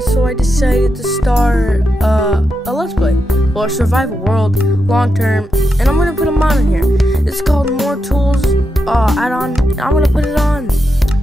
so I decided to start uh, a Let's Play, or Survival World, long term, and I'm gonna put a mod in here. It's called More Tools uh, add-on. I'm gonna put it on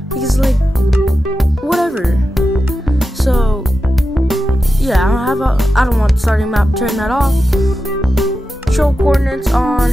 because, like, whatever. So, yeah, I don't have a. I don't want starting map. Turn that off. Show coordinates on,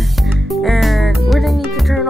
and we're gonna need to turn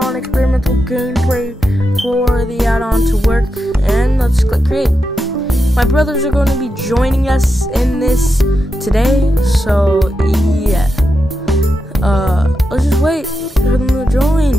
brothers are going to be joining us in this today, so yeah. Uh, let's just wait for them to join.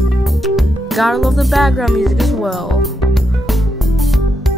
Gotta love the background music as well.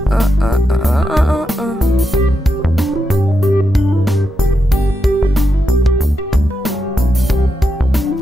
Uh, uh, uh, uh, uh, uh.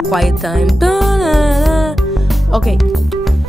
Quiet time. Da-da-da. Okay.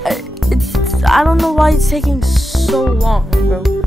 Uh, It's, I don't know why it's taking so long, bro.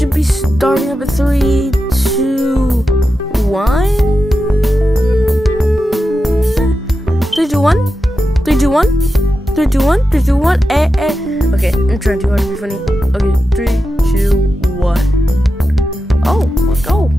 It should be starting up at three, two, one. Three, two, one. Three, two, one. Three, two, one. Three, two, one. Eh, eh. Okay, I'm trying too hard to be funny. Okay, three, two, one. Oh, let's go.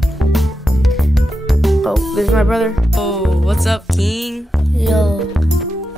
Oh, there's my brother. Oh, what's up, King? Yo,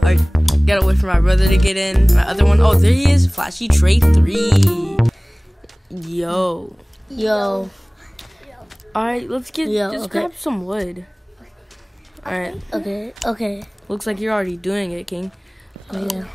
I gotta wait for my brother to get in. My other one, oh, there he is. Flashy Tray 3. Yo. yo, Alright, let's get, Yeah, just okay. grab some wood. Alright, okay, okay, looks like you're already doing it, King. Oh, yeah.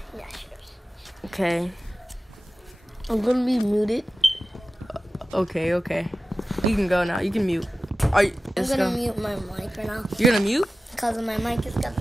Okay, I'm gonna be muted. Uh, okay, okay. You can go now. You can mute. Are you, I'm gonna go. mute my mic right now You're gonna mute? because my mic is got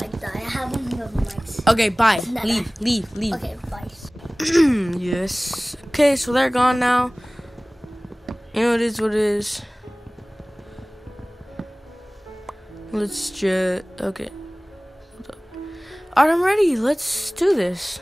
like that. I have one of mics. Okay, bye. Nah, Leave, leave, leave. Okay, bye. yes. Okay, so they're gone now. You know, it is what it is. Let's just. Okay. Alright, I'm ready. Let's do this.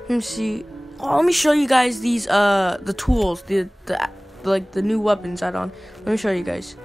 Let me see. Oh, let me show you guys these, uh, the tools, the, the, like, the new weapons add on. Let me show you guys.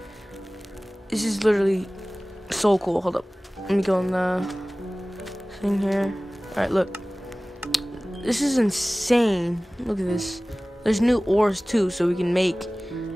This is literally so cool. Hold up. Let me go in the thing here. Alright, look. This is insane. Look at this. There's new ores too, so we can make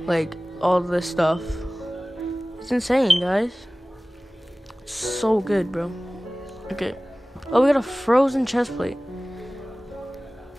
like all this stuff. It's insane, guys. So good, bro. Okay. Oh, we got a frozen chest plate.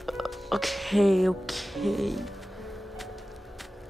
Uh, okay, okay.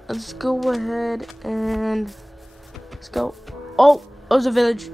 Let's go ahead and let's go. Oh, oh, there's a village.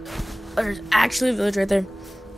There's actually a village right there.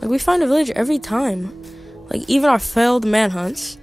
Like we find a village every time. Like even our failed manhunts,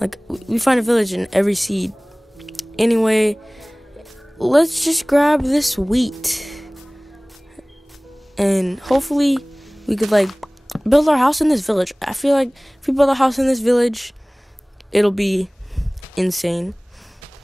like we find a village in every seed. Anyway, let's just grab this wheat, and hopefully we could like build our house in this village. I feel like if we build a house in this village, it'll be insane.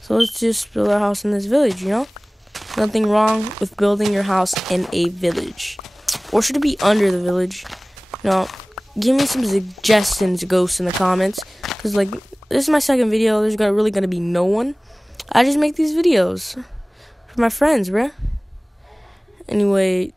So let's just build our house in this village. You know, nothing wrong with building your house in a village, or should it be under the village? No, give me some suggestions, ghosts, in the comments. Cause like this is my second video. There's gonna really gonna be no one. I just make these videos for my friends, bruh. Anyway,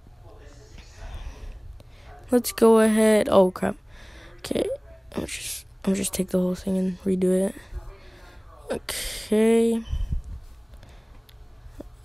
let's go ahead. Oh crap. Okay, I'm just I'm just take the whole thing and redo it. Okay.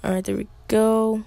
All right, there we go.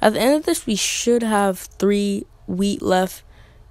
At the end of this, we should have three wheat left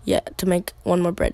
yeah, to make one more bread.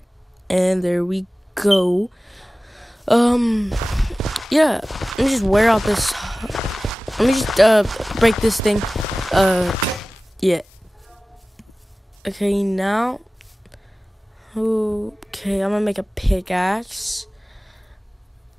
And there we go. Um, yeah, let me just wear out this. Let me just uh break this thing. Uh, yeah. Okay, now. Okay, I'm gonna make a pickaxe.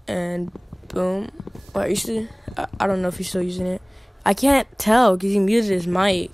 And boom. Wait, you still? I, I don't know if he's still using it. I can't tell because he muted his mic.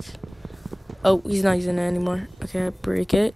Oh, he's not using it anymore. Okay, I break it.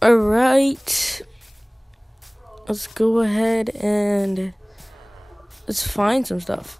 Alright. Let's go ahead and let's find some stuff.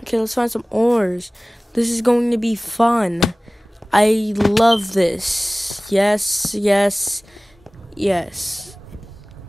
Okay, let's find some ores. This is going to be fun. I love this. Yes, yes, yes.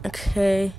Okay.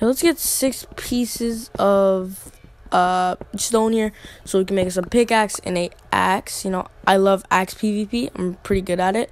Let's get six pieces of uh stone here so we can make us a pickaxe and a axe you know i love axe pvp i'm pretty good at it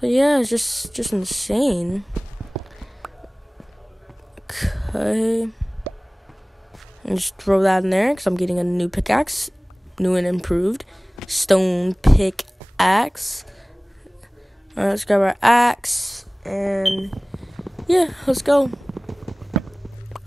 but yeah it's just just insane Okay. And just throw that in there because I'm getting a new pickaxe. New and improved. Stone pickaxe. Alright, let's grab our axe. And yeah, let's go.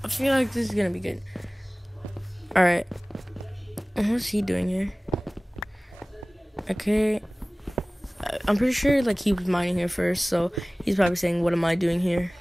I feel like this is gonna be good. Alright. What's he doing here? Okay. I'm pretty sure like he was mining here first, so he's probably saying, "What am I doing here?"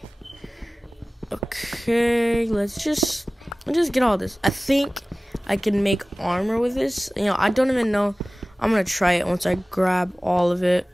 Okay, let's just let's just get all this. I think I can make armor with this. You know, I don't even know. I'm gonna try it once I grab all of it.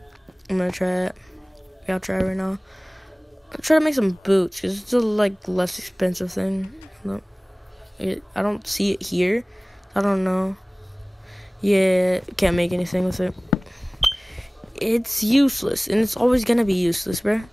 I'm gonna try it. Yeah, I'll try it right now. I'll try to make some boots because it's a like less expensive thing. I don't see it here. I don't know. Yeah, can't make anything with it. It's useless, and it's always gonna be useless, bruh.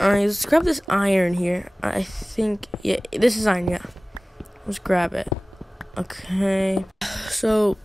Alright, let's grab this iron here. I think, yeah, this is iron, yeah. Let's grab it. Okay. So,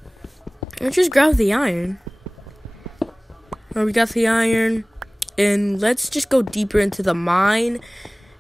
let's just grab the iron. Alright, we got the iron. And let's just go deeper into the mine.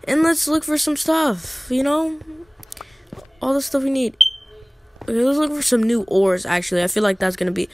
And let's look for some stuff, you know? All the stuff we need. Okay, let's look for some new ores, actually. I feel like that's gonna be...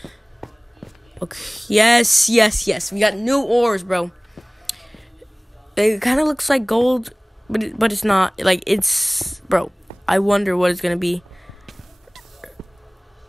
Okay, yes, yes, yes. We got new ores, bro. It kind of looks like gold, but it, but it's not. Like it's, bro. I wonder what it's gonna be.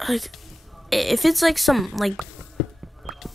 Like, if it's like some like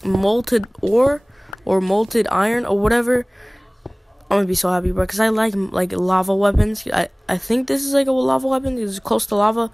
molted ore or molted iron or whatever, I'm gonna be so happy, bro. Cause I like like lava weapons. I I think this is like a lava weapon. It's close to lava.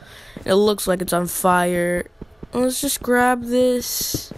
It looks like it's on fire. Let's just grab this.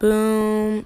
Boom.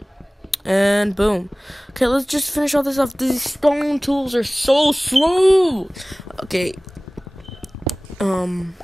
And boom. Okay, let's just finish all this off. These stone tools are so slow. Okay. Um.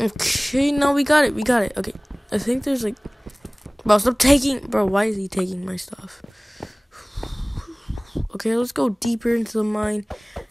Okay, now we got it. We got it. Okay. I think there's like. Bro, stop taking. Bro, why is he taking my stuff? Okay, let's go deeper into the mine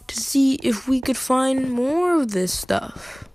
to see if we could find more of this stuff.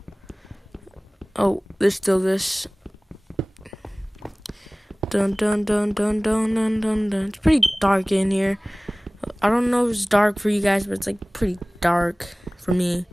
Oh, there's still this. Dun dun dun dun dun dun dun dun. It's pretty dark in here. I don't know if it's dark for you guys, but it's like pretty dark for me.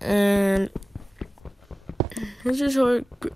And let's just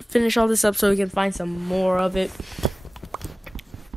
finish all this up so we can find some more of it.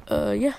Uh, yeah.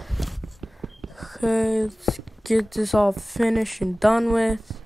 Okay, let's get this all finished and done with.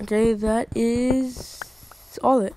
Okay, that is all it.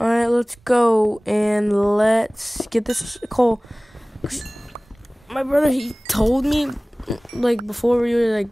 Alright, let's go and let's get this coal. My brother, he told me, like, before we were, like,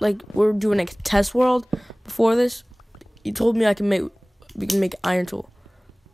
like, we are doing a test world before this, he told me I can make, we can make iron tool.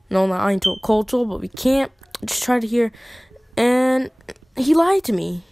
No, not tool, coal tool, but we can't. Just try to hear. And he lied to me.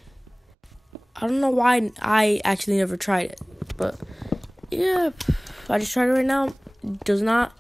I don't know why I actually never tried it, but yeah, I just tried it right now. It does not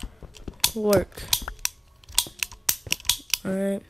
work. Alright.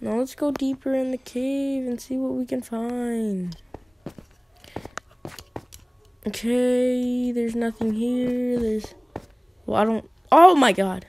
Now let's go deeper in the cave and see what we can find. Okay, there's nothing here. There's. Well, I don't. Oh my god.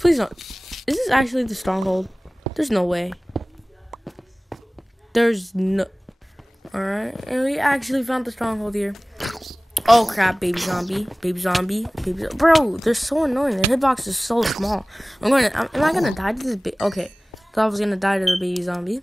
Please don't. Is this actually the stronghold? There's no way. There's no. Alright, and we actually found the stronghold here. Oh crap, baby zombie, baby zombie, baby. Bro, they're so annoying. The hitbox is so small. I'm going. to Am I gonna die to this? Ba okay, thought I was gonna die to the baby zombie.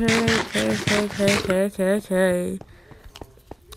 Okay, okay, okay, okay, okay, okay, okay.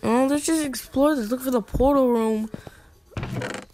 Oh, let's just explore this. Look for the portal room.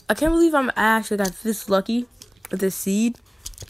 I can't believe I'm actually got this lucky with this seed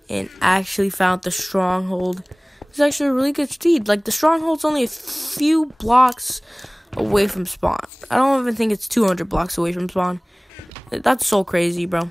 and actually found the stronghold. It's actually a really good seed. Like the stronghold's only a few blocks away from spawn. I don't even think it's 200 blocks away from spawn. That's so crazy, bro.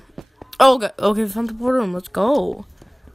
Oh, okay, okay, found the portal room. Let's go.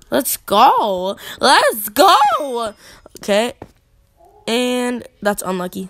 Let's go. Let's go. Okay. And that's unlucky.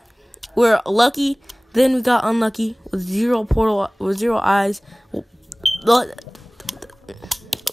We're lucky. Then we got unlucky with zero portal, with zero eyes.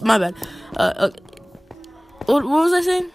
My bad. Uh, okay. what, what was I saying?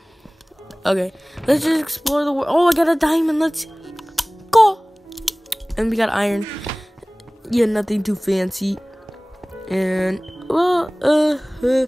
Okay, let's just explore the world. Oh, I got a diamond. Let's go. And we got iron. Yeah, nothing too fancy. And well, uh, uh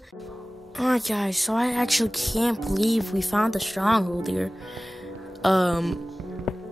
Alright guys, so I actually can't believe we found the stronghold here. Um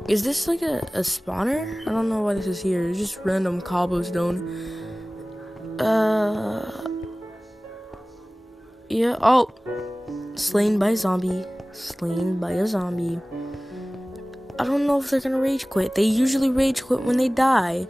is this like a, a spawner? I don't know why this is here. It's just random cobblestone. Uh Yeah, oh slain by zombie. Slain by a zombie. I don't know if they're gonna rage quit. They usually rage quit when they die.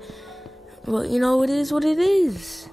Well, you know, it is what it is.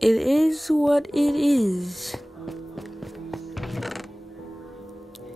It is what it is.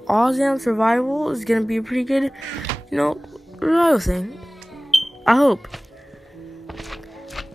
All Azam survival is gonna be pretty good, you know, survival thing. I hope.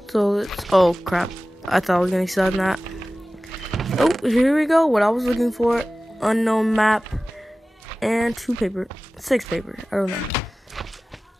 So let's. Oh crap! I thought I was gonna start that. Oh, here we go. What I was looking for: unknown map and two paper, six paper. I don't know.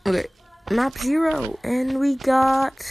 Okay, map zero, and we got.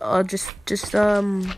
Uh, just, just um,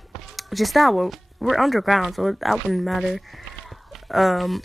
just that one. We're underground, so that wouldn't matter. Um,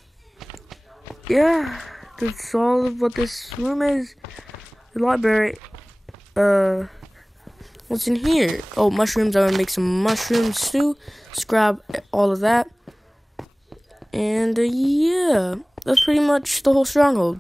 yeah, that's all of what this room is. The library. Uh, what's in here? Oh, mushrooms. I'm gonna make some mushroom stew. Grab all of that. And uh, yeah, that's pretty much the whole stronghold.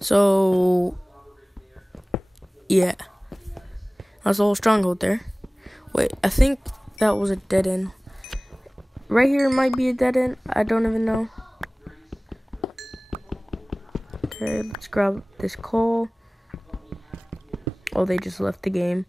So, yeah, that's the whole stronghold there. Wait, I think that was a dead end. Right here might be a dead end. I don't even know. Okay, let's grab this coal. Oh, they just left the game.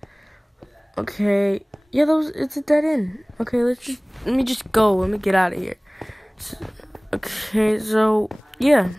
Okay, yeah, was, it's a dead end. Okay, let's just, let me just go. Let me get out of here. So, okay, so, yeah.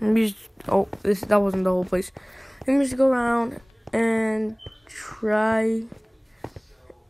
Let me just, oh, this, that wasn't the whole place. Let me just go around and try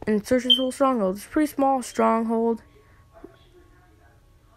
and search this whole stronghold. It's pretty small stronghold.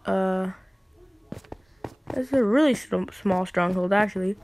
Uh, it's a really small stronghold, actually.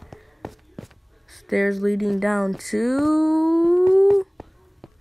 Stairs leading down to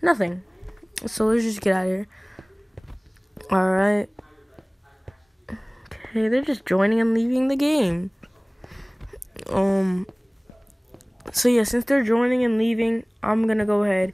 nothing. So let's just get out of here. Alright. Okay, they're just joining and leaving the game. Um. So yeah, since they're joining and leaving, I'm gonna go ahead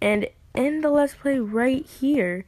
and end the let's play right here.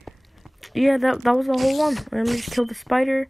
Yeah, that that was the whole one. Let me just kill the spider.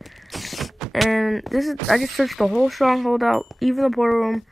And this is, I just searched the whole stronghold out, even the portal room.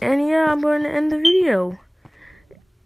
And yeah, I'm going to end the video.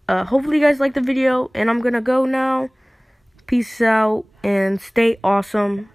Uh, hopefully you guys like the video, and I'm going to go now. Peace out, and stay awesome.